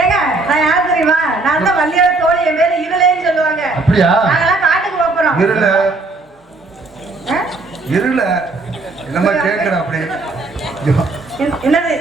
ஏங்க நான் யார் தெரியுமா? நான் தான் வள்ளியோட தோழி என் பேரு இருளேன்னு சொல்லுவாங்க. அப்படியா? நாங்கெல்லாம் காட்டுக்கு போறோம் இருள? இருள? என்னமா கேக்குற அப்படி? என்னது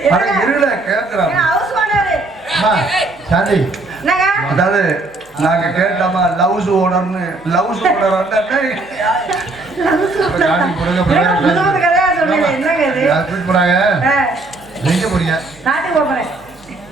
இருள கேக்குற. House owner Shanthi. அதாவது நாங்க கேட்டோமா லவ்ஸ் ஓனர்னு லவ்ஸ் ஓனர் என்னங்க? இது? எங்க போறீங்க? காட்டுக்கு போறேன்.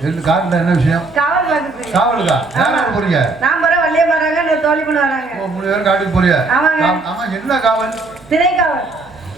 எங்க காட்டுல என்ன விஷயம்? காவல் பார்த்துட்டு காவலுக்கா? யார் போறீங்க? நான் போறேன் வள்ளிய வராங்க தோழி பண்ண வராங்க. ஓ, மூணு பேரும் காட்டுக்கு போறிய ஆமாங்க. ஆமா என்ன காவல்? திணை காவல்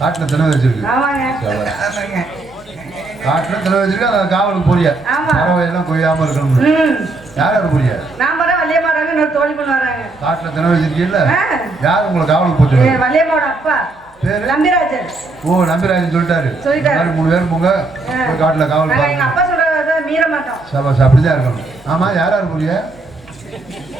காட்டுல தின வச்சிருக்கு. ஆமாங்க. காட்டுல தின வச்சிருக்கு அந்த காவலுக்கு போறிய ஆமா. பறவை எல்லாம் கொய்யாம இருக்கணும் யார் யார் போறிய நான் போறேன் வள்ளிய வராங்க இன்னொரு தோழி பண்ண வராங்க. காட்டுல தின வச்சிருக்கீல்ல. யார் உங்களை காவலுக்கு போச்சு? வள்ளியம்மாவோட அப்பா. பேரு? நம்பிராஜன் ஓ நம்பிராஜன் சொல்லிட்டாரு. சொல்லிட்டாரு. மூணு பேரும் போங்க. காட்டுல காவல் எங்க பாருங்க அப்பா சொல்றத மீற மாட்டோம். சபாஸ் அப்படிதான் இருக்கணும். ஆமா யார் யார் போறிய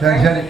சரி சரி.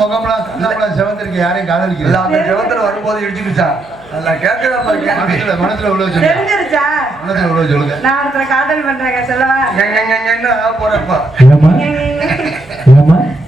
முகம்லாம் கண்ணாமலாம் செவந்திருக்கு யாரையும் இல்ல காதலிக்கல அந்த ஜெபத்துல வரும்போது இடிச்சுக்கிச்சா மனசுல மனசுல உள்ள சொல்லுங்க தெரிஞ்சிருச்சா? மனசுல உள்ள சொல்லுங்க நான் ஒருத்தர காதல் பண்றேங்க சொல்லவா?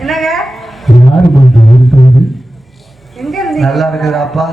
என்னங்க? நல்லா இருக்குதாப்பா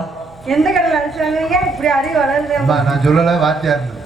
எந்த கடையில் அடிச்சாங்க இப்படி அறிவு வளருது? அம்மா, நான் சொல்லல வாத்தியா இருந்தது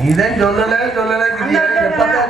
நீதான் சொல்லல சொல்லல எப்பதான்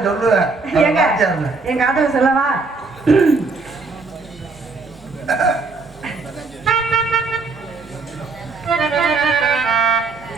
என் காதல் சொல்லவா?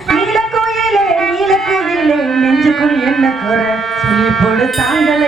நீலக்குயிலே, நீலக்குயிலே, நெஞ்சுக்குள் என்ன குறை? சொல்லி போடு தாங்களை.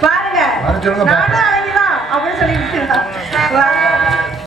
பாருங்க. நானும் அவங்க அப்படின்னு சொல்லிட்டு